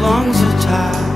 long's a child.